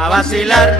para vacilar,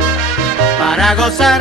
para gozar.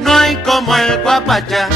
No hay como el guapachá,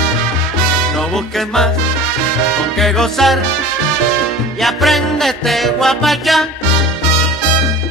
no busques más con qué gozar y aprende este guapachá.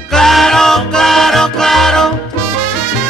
Claro, claro, claro,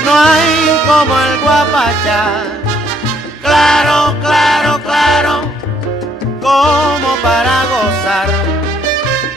no hay como el guapachá. Claro, claro, claro, como para gozar.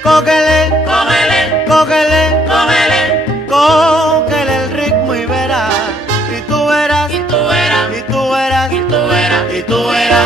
Cógele,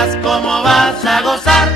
verás cómo vas a gozar.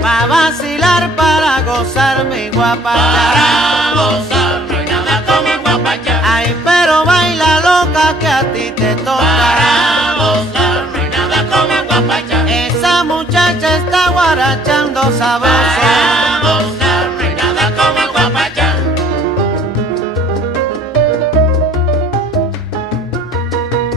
Pa' vacilar, para gozar mi guapachá. para gozar, no hay nada como el guapachá. Ay, pero baila loca que a ti te toca. Para gozar, no hay nada como el guapachá. Esa muchacha está guarachando Para sabroso.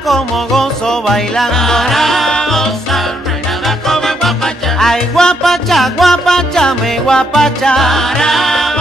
Como gozo bailando. Para gozar, no hay nada como el guapachá. Ay, guapacha, guapacha, mi guapacha. Para